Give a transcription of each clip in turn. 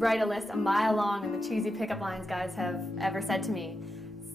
write a list a mile long of the cheesy pickup lines guys have ever said to me.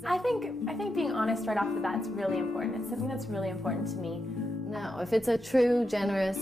I think I think being honest right off the bat is really important. It's something that's really important to me. No, if it's a true, generous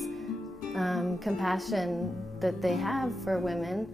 um, compassion that they have for women,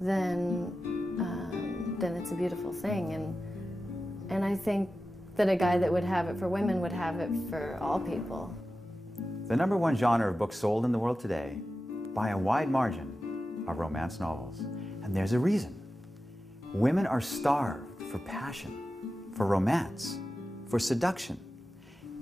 then um, then it's a beautiful thing. And and I think that a guy that would have it for women would have it for all people. The number one genre of books sold in the world today, by a wide margin, are romance novels. And there's a reason. Women are starved for passion, for romance, for seduction.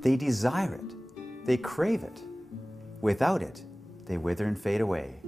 They desire it. They crave it. Without it, they wither and fade away.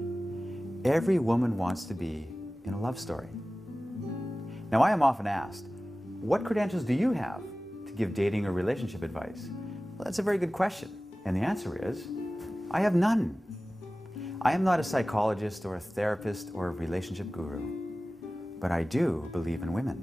Every woman wants to be in a love story. Now, I am often asked, what credentials do you have to give dating or relationship advice? Well, that's a very good question. And the answer is, I have none. I am not a psychologist or a therapist or a relationship guru, but I do believe in women.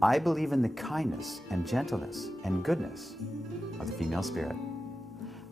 I believe in the kindness and gentleness and goodness of the female spirit.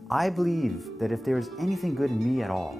I believe that if there is anything good in me at all,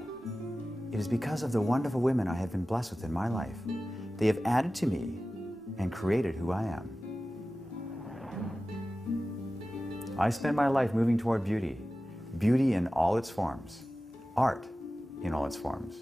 it is because of the wonderful women I have been blessed with in my life. They have added to me and created who I am. I spend my life moving toward beauty, beauty in all its forms, art in all its forms.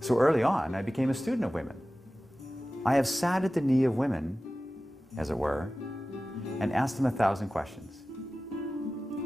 So early on, I became a student of women. I have sat at the knee of women, as it were, and asked them a thousand questions.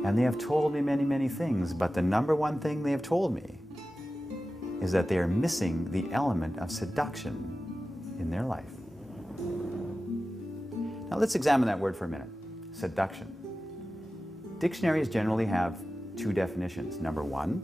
And they have told me many, many things, but the number one thing they have told me is that they are missing the element of seduction in their life. Now let's examine that word for a minute seduction. Dictionaries generally have two definitions. Number one,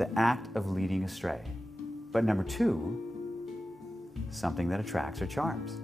the act of leading astray. But number two, something that attracts or charms.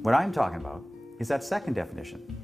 What I'm talking about is that second definition.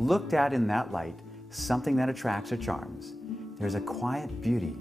Looked at in that light, something that attracts or charms. There's a quiet beauty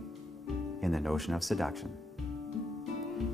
in the notion of seduction.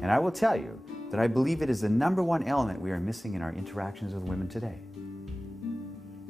And I will tell you that I believe it is the number one element we are missing in our interactions with women today.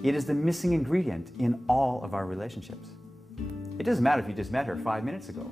It is the missing ingredient in all of our relationships. It doesn't matter if you just met her five minutes ago,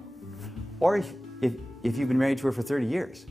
or if, if, if you've been married to her for 30 years.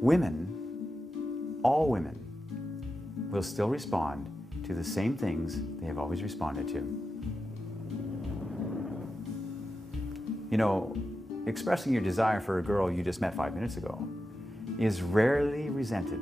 Women, all women, will still respond to the same things they have always responded to. You know, expressing your desire for a girl you just met five minutes ago is rarely resented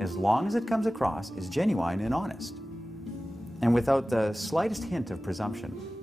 as long as it comes across as genuine and honest and without the slightest hint of presumption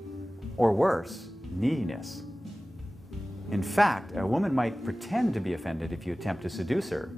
or worse, neediness. In fact, a woman might pretend to be offended if you attempt to seduce her,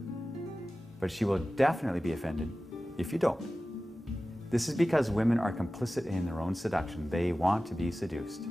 but she will definitely be offended if you don't. This is because women are complicit in their own seduction. They want to be seduced.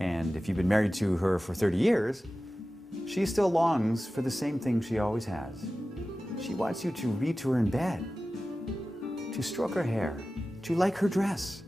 And if you've been married to her for 30 years, she still longs for the same thing she always has. She wants you to read to her in bed, to stroke her hair, to like her dress,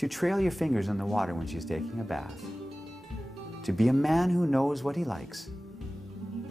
to trail your fingers in the water when she's taking a bath, to be a man who knows what he likes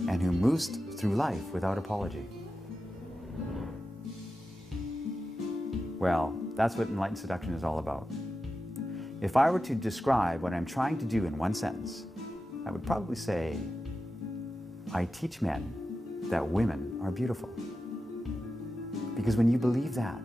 and who moves through life without apology. Well, that's what enlightened seduction is all about. If I were to describe what I'm trying to do in one sentence, I would probably say, I teach men that women are beautiful. Because when you believe that,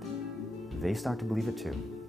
they start to believe it too.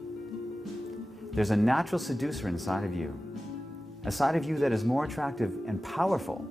There's a natural seducer inside of you, a side of you that is more attractive and powerful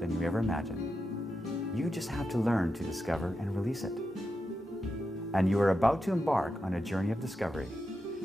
than you ever imagined. You just have to learn to discover and release it. And you are about to embark on a journey of discovery,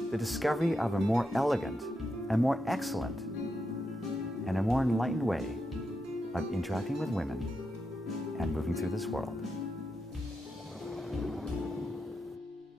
the discovery of a more elegant and more excellent and a more enlightened way of interacting with women and moving through this world.